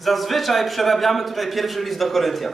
Zazwyczaj przerabiamy tutaj pierwszy list do Koryntian.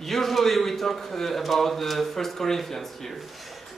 Usually we talk uh, about the First Corinthians here,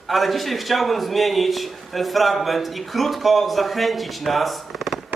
Ale dzisiaj chciałbym zmienić ten fragment i krótko zachęcić nas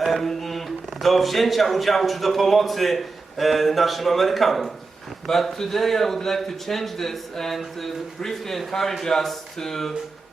em, do wzięcia udziału czy do pomocy e, naszym Amerykanom. but today I would like to change this and uh, briefly encourage us to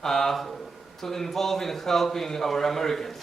uh, to involve in helping our Americans.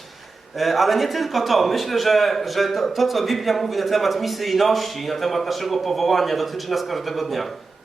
E, Ale nie tylko to. Myślę, że, że to, to, co Biblia mówi na temat misyjności, na temat naszego powołania, dotyczy nas każdego dnia.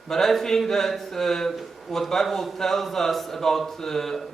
But I think that uh, what Bible tells us about uh,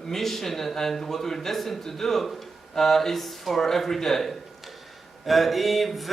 mission and what we're destined to do uh, is for every day. I w,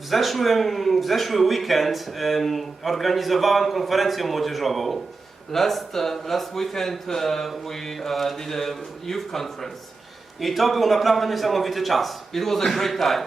w, zeszłym, w zeszły weekend em, organizowałem konferencję młodzieżową. Last last weekend we did a youth conference. I to był naprawdę niesamowity czas. It was a great time,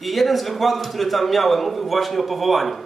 I jeden z wykładów, który tam miałem, mówił właśnie o powołaniu.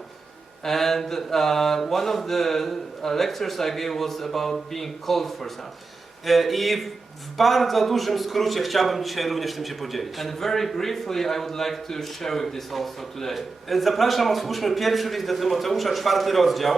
and uh, one of the uh, lectures I gave was about being called for something. E, I w, bardzo dużym skrócie chciałbym dzisiaj również tym się podzielić. And very briefly, I would like to share with this also today. E, Zapraszam, otwórzmy pierwszy list do Tymoteusza, czwarty rozdział,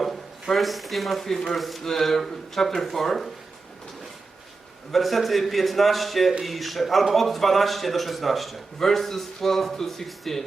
First Timothy, verse uh, chapter four, wersety 15 i albo od 12 do 16. verses 12 to 16.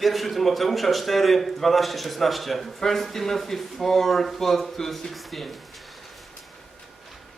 Pierwszy Tymoteusza 4, 12, 16. First Timothy 4, 12 to 16.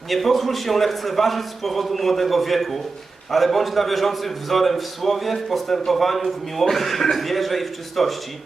Nie pozwól się lekceważyć z powodu młodego wieku, ale bądź dla wierzących wzorem w słowie, w postępowaniu, w miłości, w wierze i w czystości.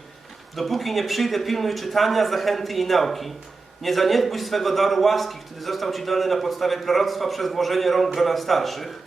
Dopóki nie przyjdę, pilnuj czytania, zachęty i nauki. Nie zaniedbuj swego daru łaski, który został Ci dany na podstawie proroctwa przez włożenie rąk grona starszych.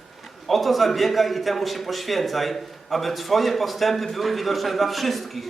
Oto zabiegaj i temu się poświęcaj, aby Twoje postępy były widoczne dla wszystkich.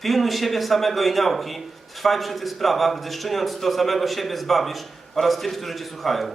Pilnuj siebie samego i nauki, trwaj przy tych sprawach, gdyż czyniąc to samego siebie zbawisz oraz tych, którzy Cię słuchają.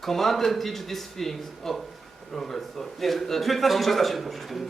Command and teach these things. Wrong verse. Sorry. Nie, 15 i 16 tylko przeczytałem.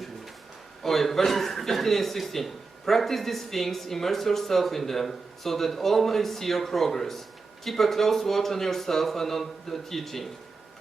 Oh yeah, verses 15 and 16. Practice these things, immerse yourself in them, so that all may see your progress. Keep a close watch on yourself and on the teaching.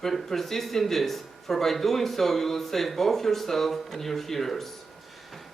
Per- persist in this, for by doing so you will save both yourself and your hearers.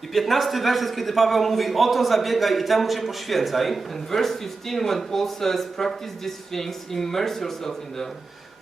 I 15 werset, kiedy Paweł mówi, oto zabiegaj i temu się poświęcaj, And verse 15, when Paul says, practice these things, immerse yourself in them,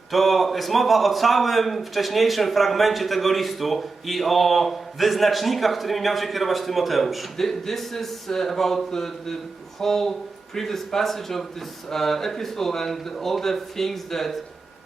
to jest mowa o całym wcześniejszym fragmencie tego listu i o wyznacznikach, którymi miał się kierować Tymoteusz. Thi- This is uh, about the, the whole previous passage of this uh, epistle and all the things that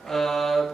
uh,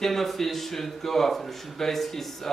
Timothy should go after, should base his uh,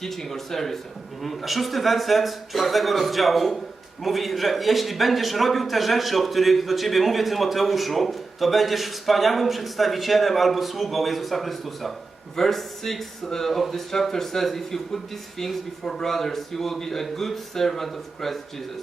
teaching or service on. Mhm. A szósty werset czwartego rozdziału mówi, że jeśli będziesz robił te rzeczy, o których do Ciebie mówię Tymoteuszu, to będziesz wspaniałym przedstawicielem albo sługą Jezusa Chrystusa. Verse 6 uh, of this chapter says, If you put these things before brothers, you will be a good servant of Christ Jesus.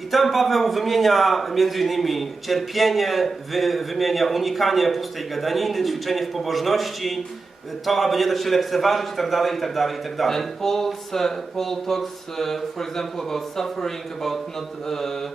I tam Paweł wymienia między innymi cierpienie, wy, wymienia unikanie pustej gadaniny, ćwiczenie w pobożności, to, aby nie dać się lekceważyć i tak dalej, i tak dalej, i tak dalej. And Paul, Paul talks, uh, for example, about suffering, about not uh,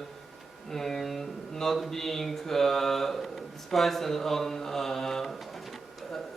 not being uh, despised, and on uh,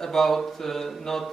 about uh, not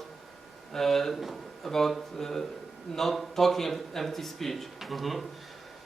uh, about uh, not talking empty speech. Mhm.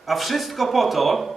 A wszystko po to,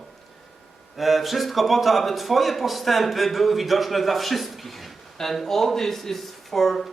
e, wszystko po to, aby Twoje postępy były widoczne dla wszystkich. And all this is for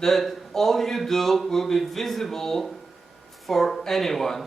that all you do will be visible for anyone.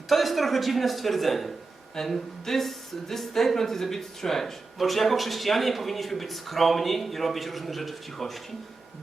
I to jest trochę dziwne stwierdzenie. And this this statement is a bit strange. Bo czy jako chrześcijanie powinniśmy być skromni i robić różne rzeczy w cichości?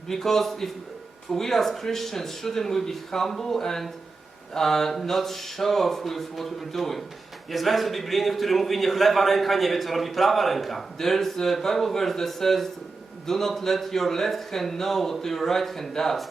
Because if we as Christians shouldn't we be humble and uh, not show off with what we're doing? Jest werset biblijny, który mówi, niech lewa ręka nie wie, co robi prawa ręka. There's a Bible verse that says, "Do not let your left hand know what your right hand does."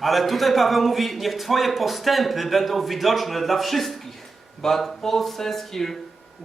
Ale tutaj Paweł mówi, niech Twoje postępy będą widoczne dla wszystkich. But Paul says here,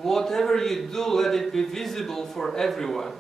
"Whatever you do, let it be visible for everyone."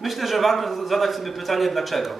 Myślę, że warto zadać sobie pytanie, dlaczego.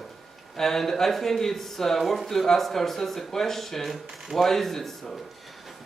And I think it's uh, worth to ask ourselves a question: Why is it so?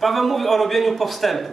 Paweł mówi o robieniu postępu.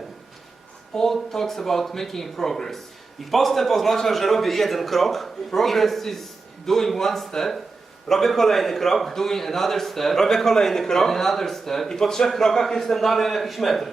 Paul talks about making progress. I postęp oznacza, że robię jeden krok Progress is doing one step. Robię kolejny krok, doing another step, robię kolejny krok and another step, i po trzech krokach jestem dalej jakiś metr.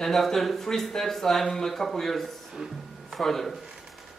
and after three steps, I'm a couple years further.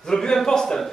Zrobiłem postęp.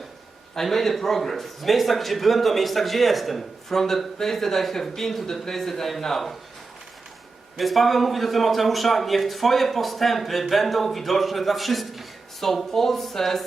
I made a progress Z miejsca, gdzie byłem, do miejsca, gdzie jestem. from the place that I have been to the place that I am now. Więc Paweł mówi do Tymoteusza, niech Twoje postępy będą widoczne dla wszystkich. So Paul says,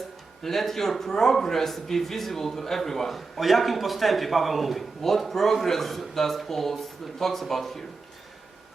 let your progress be visible to everyone. O jakim postępie Paweł mówi? What progress does Paul talks about here?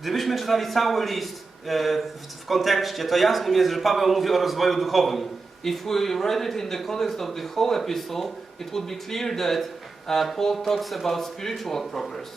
Gdybyśmy czytali cały list e, w, w kontekście, to jasnym jest, że Paweł mówi o rozwoju duchowym. If we read it in the context of the whole epistle, it would be clear that uh, Paul talks about spiritual progress.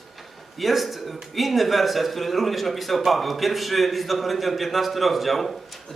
Jest inny werset, który również napisał Paweł. Pierwszy list do Koryntian, 15 rozdział.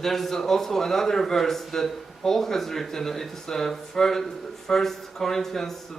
There's also another verse that Paul has written. It is uh, fir- First Corinthians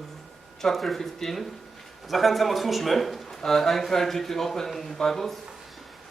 chapter 15. Zachęcam, otwórzmy. Uh, I encourage you to open Bibles.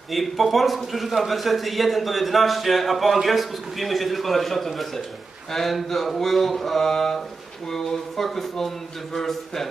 I po polsku przeczytam wersety 1 do 11, a po angielsku skupimy się tylko na 10 wersecie. And uh, we'll, uh, we'll focus on the verse 10.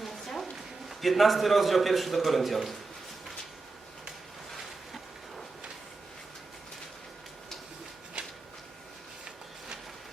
Rozdział? 15 rozdział, pierwszy do Koryntian.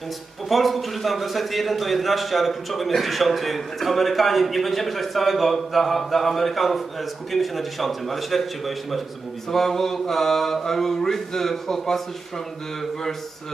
Więc po polsku przeczytam wersety 1 do 11, ale kluczowym jest 10. Więc Amerykanie, nie będziemy czytać całego dla, dla Amerykanów, e, skupimy się na 10, ale śledźcie go, jeśli macie w sobą Biblię. So I will, uh, I will read the whole passage from the verse, uh,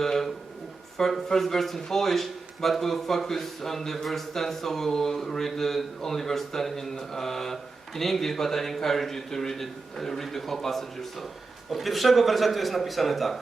fir- first verse in Polish, but we'll focus on the verse 10, so we will read the, only verse 10 in, uh, in English, but I encourage you to read it, uh, read the whole passage yourself. Od pierwszego wersetu jest napisane tak.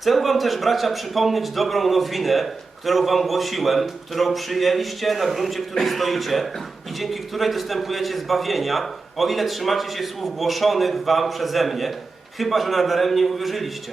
Chcę wam też, bracia, przypomnieć dobrą nowinę, którą wam głosiłem, którą przyjęliście, na gruncie której stoicie i dzięki której dostępujecie zbawienia, o ile trzymacie się słów głoszonych wam przeze mnie, chyba że nadaremnie uwierzyliście.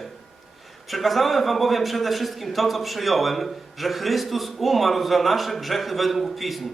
Przekazałem wam bowiem przede wszystkim to, co przyjąłem, że Chrystus umarł za nasze grzechy według Pism,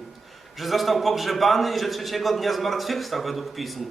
że został pogrzebany i że trzeciego dnia zmartwychwstał według Pism.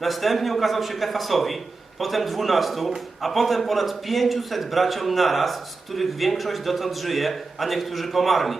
Następnie ukazał się Kefasowi, potem dwunastu, a potem ponad pięciuset braciom naraz, z których większość dotąd żyje, a niektórzy pomarli.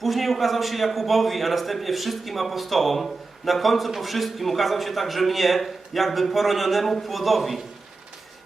Później ukazał się Jakubowi, a następnie wszystkim apostołom. Na końcu po wszystkim ukazał się także mnie, jakby poronionemu płodowi.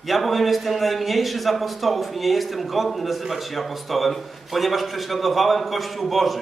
Ja bowiem jestem najmniejszy z apostołów i nie jestem godny nazywać się apostołem, ponieważ prześladowałem Kościół Boży.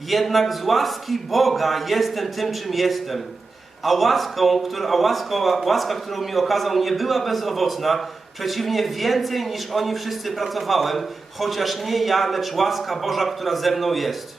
Jednak z łaski Boga jestem tym, czym jestem. A, łaską, a łaska, łaska, którą mi okazał, nie była bezowocna, przeciwnie, więcej niż oni wszyscy pracowałem, chociaż nie ja, lecz łaska Boża, która ze mną jest.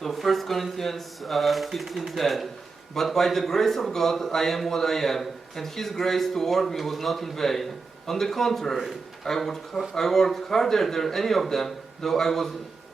So 1 Corinthians uh, 15:10. But by the grace of God I am what I am, and His grace toward me was not in vain. On the contrary, I ha- I worked harder than any of them, though I was,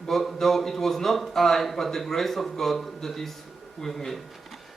but, though it was not I, but the grace of God that is with me.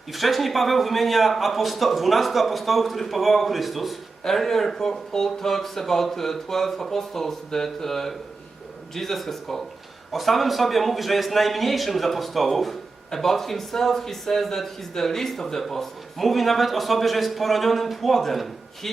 I wcześniej Paweł wymienia aposto 12 apostołów, których powołał Chrystus. Earlier, Pa- Paul talks about uh, 12 apostles that uh, Jesus has called. O samym sobie mówi, że jest najmniejszym z apostołów. About himself, he says that he's the least of the apostles. Mówi nawet o sobie, że jest poronionym płodem. He,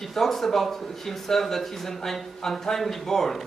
he talks about himself that he's an un- untimely born.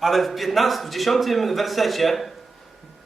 Ale w 15, w 10 wersecie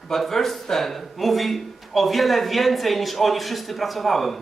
But verse 10, mówi o wiele więcej niż oni wszyscy pracowałem.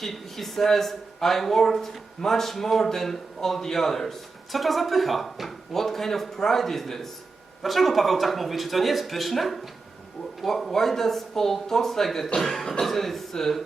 he, he says, I worked much more than all the others. Co to za pycha? What kind of pride is this? Dlaczego Paweł tak mówi? Czy to nie jest pyszne? Wh- wh- Why does Paul talks like that? Isn't it uh,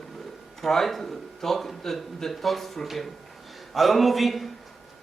pride talk, that, that talks through him? Ale on mówi,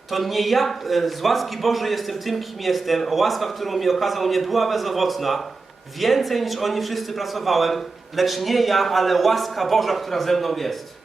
to nie ja e, z łaski Bożej jestem tym, kim jestem, a łaska, którą mi okazał, nie była bezowocna. Więcej niż oni wszyscy pracowałem, lecz nie ja, ale łaska Boża, która ze mną jest.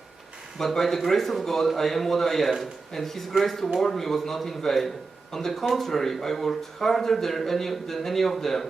But by the grace of God I am what I am, and His grace toward me was not in vain. On the contrary, I worked harder than any, than any of them,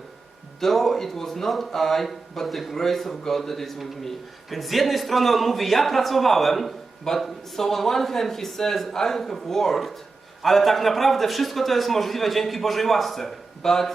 though it was not I, but the grace of God that is with me. Więc z jednej strony on mówi, ja pracowałem, But so on one hand he says, I have worked, ale tak naprawdę wszystko to jest możliwe dzięki Bożej łasce. but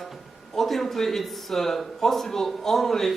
ultimately it's uh, possible only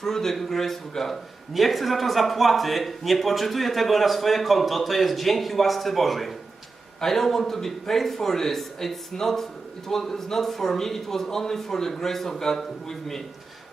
through the grace of God. Nie chcę za to zapłaty, nie poczytuję tego na swoje konto, to jest dzięki łasce Bożej. I don't want to be paid for this. It's not. It was not for me. It was only for the grace of God with me.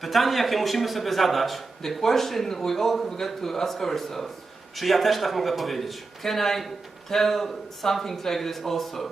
Pytanie, jakie musimy sobie zadać, The question we all have got to ask ourselves: czy ja też tak mogę powiedzieć? Can I tell something like this also?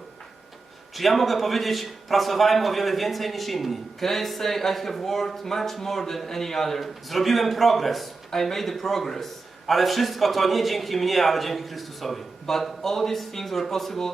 Czy ja mogę powiedzieć, pracowałem o wiele więcej niż inni? Can I say I have worked much more than any other? Zrobiłem progres, I made the progress, ale wszystko to nie dzięki mnie, ale dzięki Chrystusowi. but all these things were possible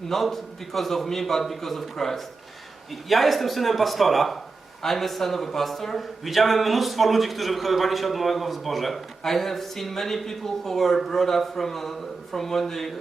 not because of me, but because of Christ. Ja jestem synem pastora. I'm a son of a pastor. Widziałem mnóstwo ludzi, którzy wychowywali się od małego w zborze. I have seen many people who were brought up from uh, from when they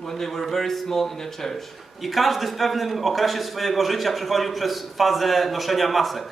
when they were very small in a church, I każdy w pewnym okresie swojego życia przechodził przez fazę noszenia masek.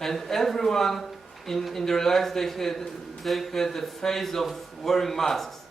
and everyone in in their lives they had they had the phase of wearing masks.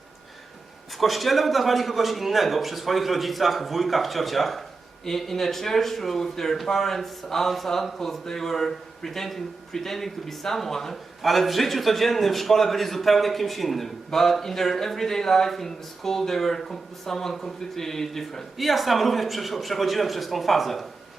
W kościele udawali kogoś innego przy swoich rodzicach, wujkach, ciociach, In, in a church with their parents, aunts, uncles, they were pretending pretending to be someone, ale w życiu codziennym w szkole byli zupełnie kimś innym. but in their everyday life in school they were com- someone completely different. I ja sam również przesz- przechodziłem przez tą fazę.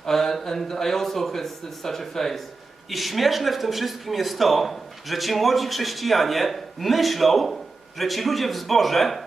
Uh, and I also had such a phase. I śmieszne w tym wszystkim jest to, że ci młodzi chrześcijanie myślą, że ci ludzie w zborze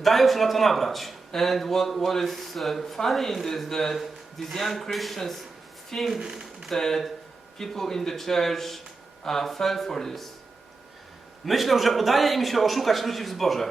dają się na to nabrać. And what, what is uh, funny in this that these young Christians think that people in the church uh, fell for this. Myślą, że udaje im się oszukać ludzi w zborze.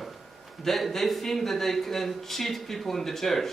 They, they think that they can cheat people in the church.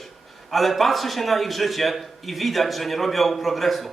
Ale patrzy się na ich życie i widać, że nie robią progresu.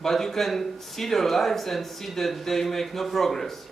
But you can see their lives and see that they make no progress.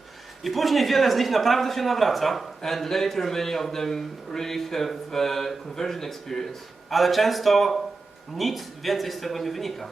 I później wiele z nich naprawdę się nawraca, And later many of them really have uh, conversion experience. ale często nic więcej z tego nie wynika.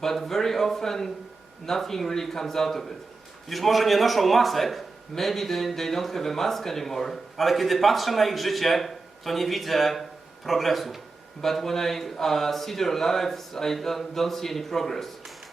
But very often nothing really comes out of it. Już może nie noszą masek, Maybe they, they don't have a mask anymore. ale kiedy patrzę na ich życie, to nie widzę progresu. But when I uh, see their lives, I don't, don't see any progress.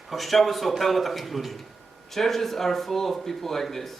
Kościoły są pełne takich ludzi. Churches are full of people like this.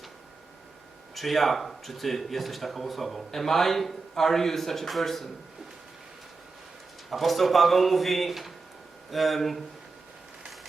Czy ja, czy ty jesteś taką osobą? Am I, are you such a person? Apostoł Paweł mówi, em,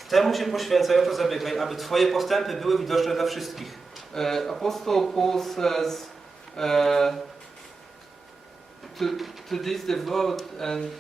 temu się poświęcaj, o to zabiegaj, aby twoje postępy były widoczne dla wszystkich. Uh, Apostle Paul says, uh, to, to this devote and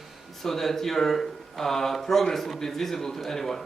so that your uh, progress will be visible to anyone.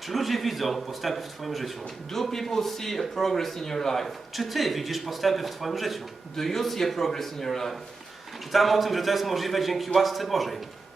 Czy ludzie widzą postępy w twoim życiu? Do people see a progress in your life? Czy ty widzisz postępy w twoim życiu? Do you see a progress in your life? Czytamy o tym, że to jest możliwe dzięki łasce Bożej.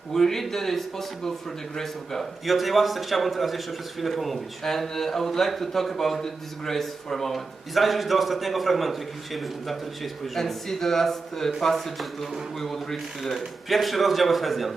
We read that it's possible for the grace of God. I o tej łasce chciałbym teraz jeszcze przez chwilę pomówić. And uh, I would like to talk about th- this grace for a moment I zajrzeć do ostatniego fragmentu, jaki dzisiaj, na który dzisiaj spojrzymy. and see the last uh, passage that we would read today. Pierwszy rozdział Efezjan.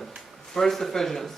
First Ephesians,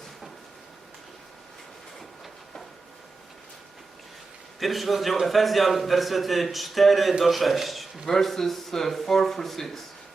Pierwszy rozdział Efezjan, wersety 4 do 6. verses uh, 4 through 6.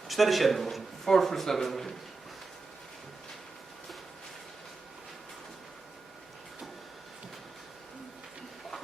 4, 7 może. 4 through 7.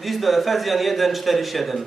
List do Efezjan 1, 4, 7.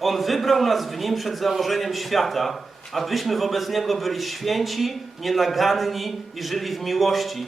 On wybrał nas w nim przed założeniem świata, abyśmy wobec niego byli święci, nienaganni i żyli w miłości.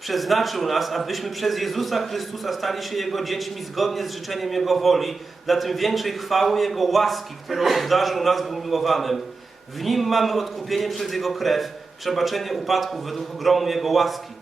Przeznaczył nas, abyśmy przez Jezusa Chrystusa stali się Jego dziećmi zgodnie z życzeniem Jego woli, dla tym większej chwały Jego łaski, którą obdarzył nas w umiłowanym. W nim mamy odkupienie przez Jego krew, przebaczenie upadków według ogromu Jego łaski.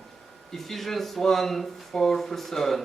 Ephesians 1 4 through 7.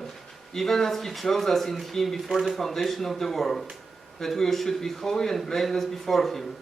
Even as He chose us in Him before the foundation of the world, that we should be holy and blameless before Him.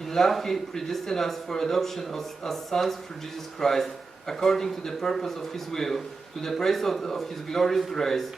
In love He predestined us for adoption as, sons through Jesus Christ, according to the purpose of His will, to the praise of, of His glorious grace,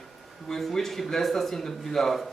with which He blessed us in the beloved.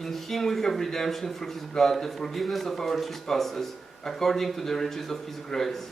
In Him we have redemption through His blood, the forgiveness of our trespasses, according to the riches of His grace.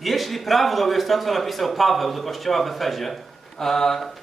Jeśli prawdą jest to, co napisał Paweł do kościoła w Efezie,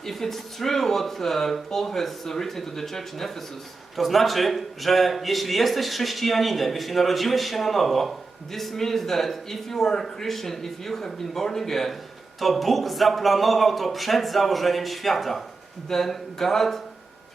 if it's true what uh, Paul has written to the church in Ephesus, To znaczy, że jeśli jesteś chrześcijaninem, jeśli narodziłeś się na nowo, this means that if you are a Christian, if you have been born again, to Bóg zaplanował to przed założeniem świata. then God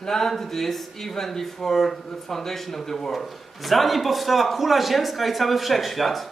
planned this even before the foundation of the world. Zanim powstała kula ziemska i cały wszechświat,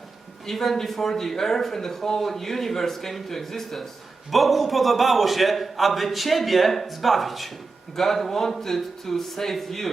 even before the earth and the whole universe came into existence, Bogu upodobało się, aby Ciebie zbawić. God wanted to save you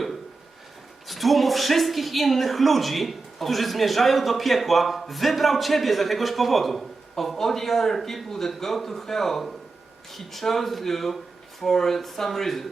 Z tłumu wszystkich innych ludzi, którzy zmierzają do piekła, wybrał Ciebie z jakiegoś powodu. of all the other people that go to hell. He chose you for some reason.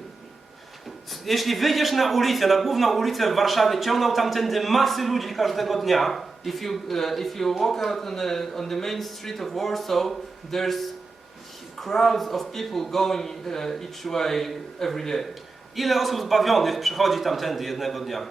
Jeśli wyjdziesz na ulicę, na główną ulicę w Warszawie, ciągną tamtędy masy ludzi każdego dnia, If you uh, if you walk out on the on the main street of Warsaw, there's crowds of people going uh, each way every day. ile osób zbawionych przychodzi tamtędy jednego dnia?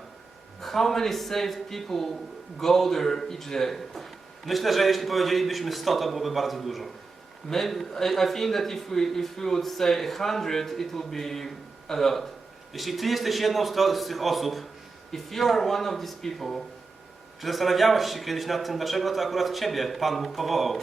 How many saved people go there each day? Myślę, że jeśli powiedzielibyśmy 100, to byłoby bardzo dużo. Maybe I, I think that if we if we would say a hundred, it will be a lot. Jeśli Ty jesteś jedną z, to, z tych osób, If you are one of these people, czy zastanawiałeś się kiedyś nad tym, dlaczego to akurat Ciebie Pan Bóg powołał?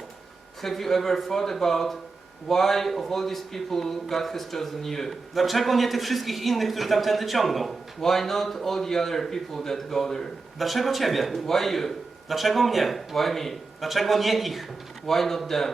have you ever thought about why of all these people God has chosen you? Dlaczego nie tych wszystkich innych, którzy tamtędy ciągną? Why not all the other people that go there? Dlaczego Ciebie? Why you? Dlaczego mnie? Why me? Dlaczego nie ich? Why not them?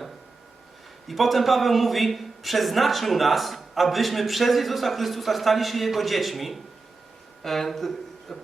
I potem Paweł mówi, przeznaczył nas, abyśmy przez Jezusa Chrystusa stali się Jego dziećmi, And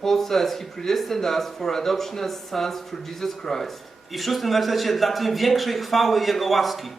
Paul says he predestined us for adoption as sons through Jesus Christ. i w szóstym wersecie dla tym większej chwały Jego łaski.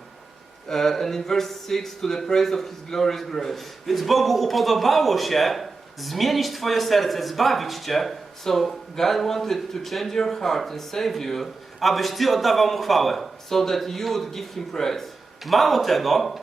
Uh, and in verse 6, to the praise of his glorious grace. Więc Bogu upodobało się zmienić Twoje serce, zbawić Cię, So God wanted to change your heart and save you abyś Ty oddawał Mu chwałę. so that you would give him praise. Mało tego,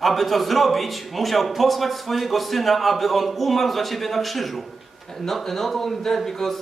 aby to zrobić, musiał posłać swojego Syna, aby On umarł za Ciebie na krzyżu. And not, and not only that, because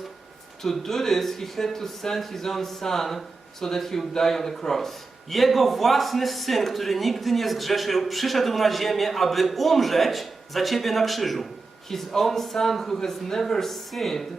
to do this, he had to send his own son so that he would die on the cross. Jego własny Syn, który nigdy nie zgrzeszył, przyszedł na ziemię, aby umrzeć za Ciebie na krzyżu. His own son, who has never sinned,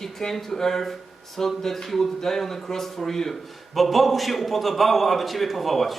he came to earth so that he would die on the cross for you. Bo Bogu się upodobało, aby Ciebie powołać.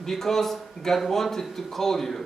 Because God wanted to call you.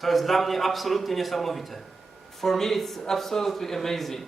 To jest dla mnie absolutnie niesamowite. For me, it's absolutely amazing.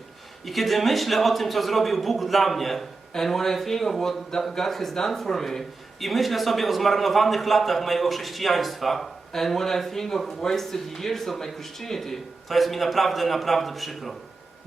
I kiedy myślę o tym, co zrobił Bóg dla mnie, And when I think of what God has done for me, i myślę sobie o zmarnowanych latach mojego chrześcijaństwa, and when I think of wasted years of my Christianity, to jest mi naprawdę, naprawdę przykro.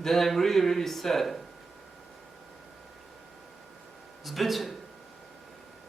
then I'm really, really sad. Zbyt,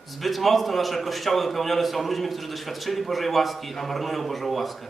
zbyt mocno nasze kościoły wypełnione są ludźmi, którzy doświadczyli Bożej łaski, a marnują Bożą łaskę.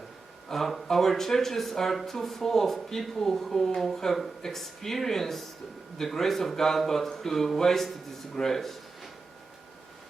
Uh, our churches are too full of people who have experienced the grace of God but who wasted this grace.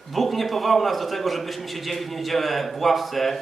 Bóg nie powołał nas do tego, żebyśmy siedzieli w niedzielę w ławce, e,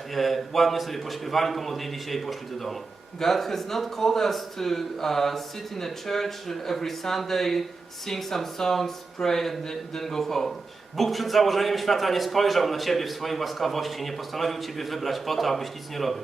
ładnie sobie pośpiewali, pomodlili się i poszli do domu. God has not called us to uh, sit in a church every Sunday, sing some songs, pray, and then, go home. Bóg przed założeniem świata nie spojrzał na Ciebie w swojej łaskawości, nie postanowił Ciebie wybrać po to, abyś nic nie robił.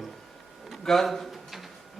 God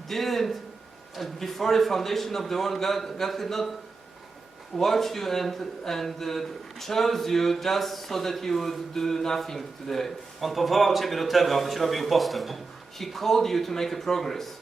didn't, uh, before the foundation of the world, God, God had not watched you and, and uh, chose you just so that you would do nothing today. On powołał Ciebie do tego, abyś robił postęp. He called you to make a progress.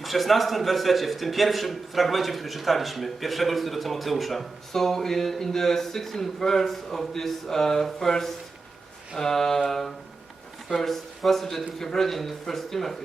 I w szesnastym wersecie, w tym pierwszym fragmencie, który czytaliśmy, pierwszego listu do Tymoteusza, So in, in the 16th verse of this uh, first uh, first passage that we have read in First Timothy,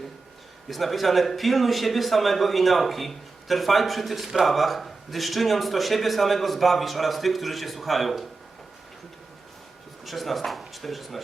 jest napisane Pilnuj siebie samego i nauki, trwaj przy tych sprawach, gdyż czyniąc to siebie samego zbawisz oraz tych, którzy Cię słuchają. 16, 4, 16.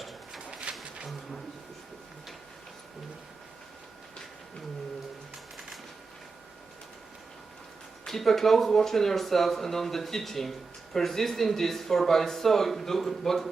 Keep a close watch on yourself and on the teaching. Persist in this, for by so do, but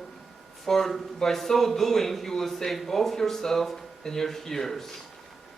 for by so doing you will save both yourself and your hearers.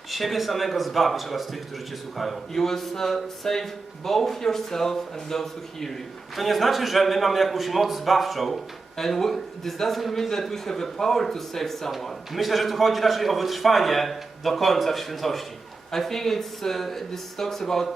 Siebie samego zbawisz oraz tych, którzy Cię słuchają. You will sa- save both yourself and those who hear you. To nie znaczy, że my mamy jakąś moc zbawczą. And this doesn't mean that we have a power to save someone. Myślę, że tu chodzi raczej o wytrwanie do końca w świętości. I think it's uh, this talks about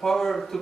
power to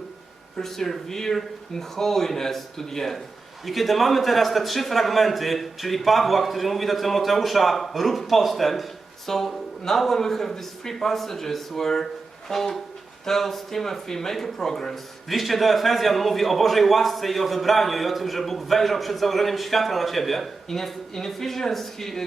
persevere in holiness to the end. I kiedy mamy teraz te trzy fragmenty, czyli Pawła, który mówi do Tymoteusza, rób postęp, So now when we have these three passages where Paul tells Timothy, make a progress. W liście do Efezjan mówi o Bożej łasce i o wybraniu i o tym, że Bóg wejrzał przed założeniem świata na ciebie. In, Eph- in Ephesians, he, he,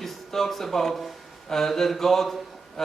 he talks about uh, that God, uh,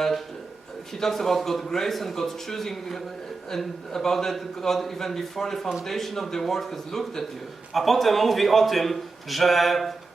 he talks about God's grace and God's choosing, and about that God, even before the foundation of the world, has looked at you. A potem mówi o tym, że,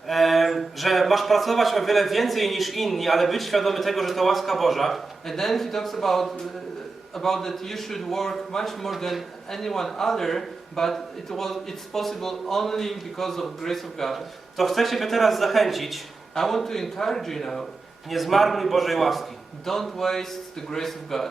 e, że masz pracować o wiele więcej niż inni, ale być świadomy tego, że to łaska Boża. And then he talks about uh, about that you should work much more than anyone other, but it was it's possible only because of grace of God. To chcę Ciebie teraz zachęcić. I want to encourage you now. Nie zmarnuj Bożej łaski. Don't waste the grace of God.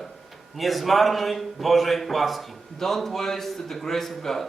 Nie zmarnuj Bożej łaski. Don't waste the grace of God.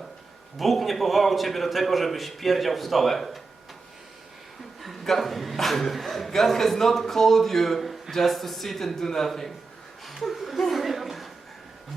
Bóg nie powołał Ciebie do tego, żebyś pierdział w stołek. God, God has not called you just to sit and do nothing.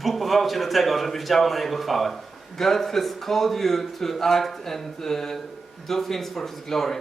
Bóg powołał Cię do tego, żebyś działał na Jego chwałę. God has called you to act and uh, do things for His glory.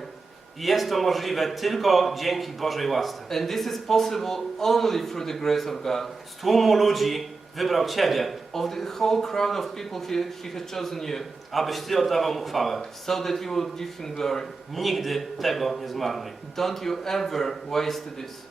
I jest to możliwe tylko dzięki Bożej łasce. And this is possible only through the grace of God. Z tłumu ludzi wybrał Ciebie, Of the whole crowd of people, He, he has chosen you abyś Ty oddawał Mu chwałę. so that you will give Him glory. Nigdy tego nie zmarnuj. Don't you ever waste this.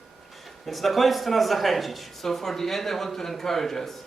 Więc na koniec chcę nas zachęcić. So for the end, I want to encourage us.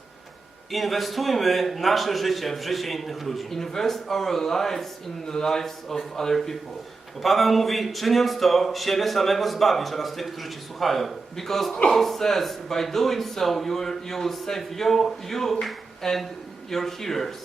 Inwestujmy nasze życie w życie innych ludzi. Invest our lives in the lives of other people. Bo Paweł mówi, czyniąc to, siebie samego zbawisz oraz tych, którzy Cię słuchają. Because Paul says, by doing so, you will, you will save you, you and your hearers.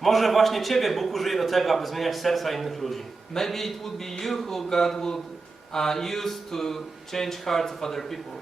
Może właśnie Ciebie Bóg użyje do tego, aby zmieniać serca innych ludzi. Maybe it would be you who God would uh, use to change hearts of other people.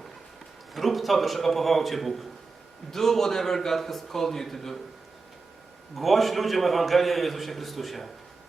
Rób to, do czego powołał Cię Bóg. Do whatever God has called you to do. Głoś ludziom Ewangelię o Jezusie Chrystusie.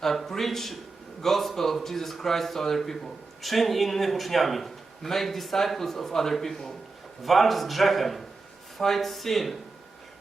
Uh, preach gospel of Jesus Christ to other people. Czyń innych uczniami. Make disciples of other people. Walcz z grzechem. Fight sin.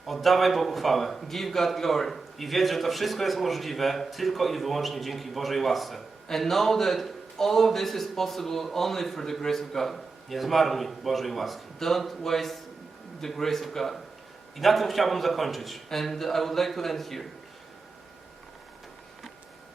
Oddawaj Bogu chwałę. Give God glory. I wiedz, że to wszystko jest możliwe tylko i wyłącznie dzięki Bożej łasce. And know that all of this is possible only through the grace of God. Nie zmarnuj Bożej łaski. Don't waste the grace of God. I na tym chciałbym zakończyć. And I would like to end here.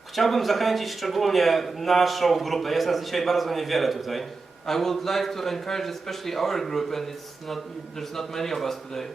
Chciałbym zachęcić szczególnie naszą grupę. Jest nas dzisiaj bardzo niewiele tutaj. I would like to encourage especially our group, and it's not there's not many of us today.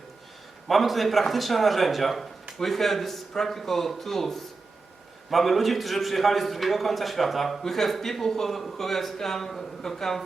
Mamy tutaj praktyczne narzędzia. We have these practical tools. Mamy ludzi, którzy przyjechali z drugiego końca świata, We have people who, who has come have come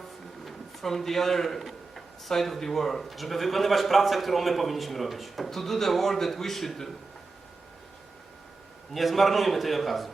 from the other side of the world żeby wykonywać pracę, którą my powinniśmy robić. to do the work that we should do. Nie zmarnujmy tej okazji.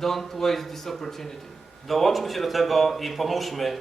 Don't waste this opportunity. Dołączmy się do tego i pomóżmy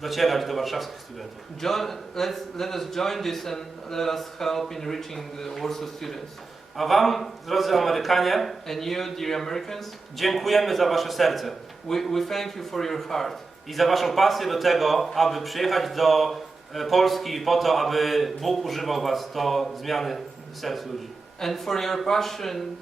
docierać do warszawskich studentów. Join, let's, let us join this and let us help in reaching the Warsaw students. A Wam, drodzy Amerykanie, And you, dear Americans, dziękujemy za Wasze serce we, we thank you for your heart i za Waszą pasję do tego, aby przyjechać do e, Polski po to, aby Bóg używał Was do zmiany serc ludzi. and for your passion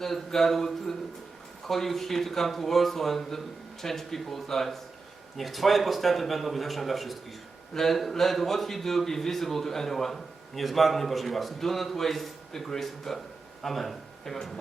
that God would uh, call you here to come to Warsaw and uh, change people's lives. Niech Twoje postępy będą widoczne dla wszystkich. Let, let what you do be visible to anyone. Nie zmarnuj Bożej łaski. Do not waste the grace of God. Amen.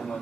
Amen.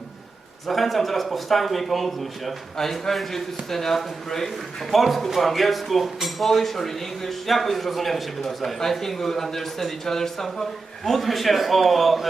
Zachęcam teraz, powstańmy i pomódlmy się. I encourage you to stand up and pray Po polsku, po angielsku, in Polish or in English. jakoś zrozumiemy siebie nawzajem. I think we'll understand each other somehow. Módlmy się o, em,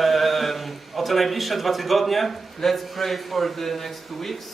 o te najbliższe dwa tygodnie. Let's pray for the next two weeks.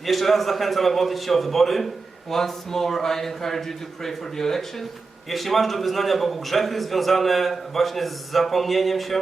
Jeszcze raz zachęcam, aby modlić się o wybory. Once more, I encourage you to pray for the election. Jeśli masz do wyznania Bogu grzechy związane właśnie z zapomnieniem się,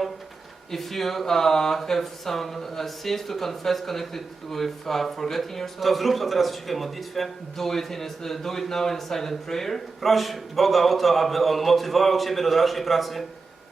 If you uh, have some uh, sins to confess connected with uh, forgetting to yourself, zrób to teraz w cichej modlitwie. do it in a, do it now in a silent prayer. Proś Boga o to, aby On motywował Ciebie do dalszej pracy,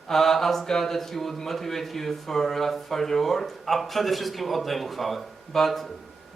Uh, ask God that He would motivate you for uh, further work. a przede wszystkim oddaj Mu chwałę. But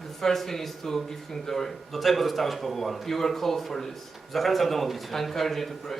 the first thing is to give Him glory. Do tego zostałeś powołany. You were called for this. Zachęcam do modlitwy. I encourage you to pray.